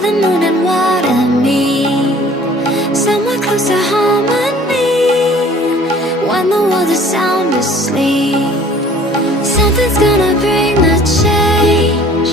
the moon and water Somewhere closer harmony When the world is sound asleep. Something's gonna bring the change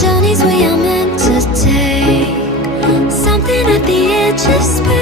Journeys we are meant to take. Something at the edge of space.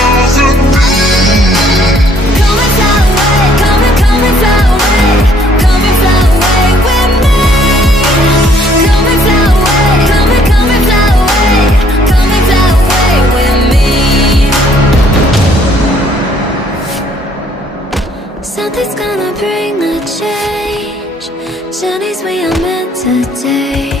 To take.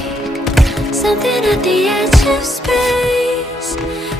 Something at the edge of space,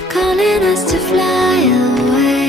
calling us to fly away.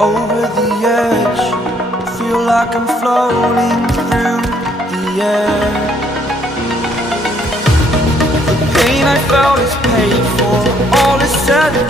over the edge. Feel like I'm floating through the air. The pain I felt is paid for, all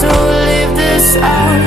to leave this out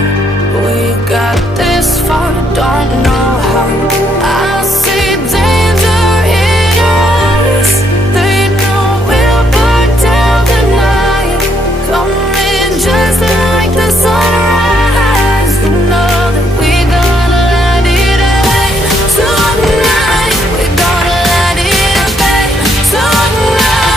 We got this far, don't know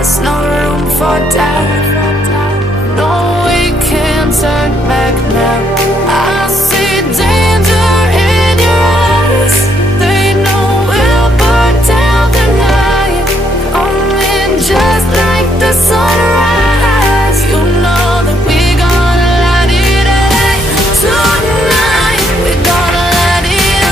last night.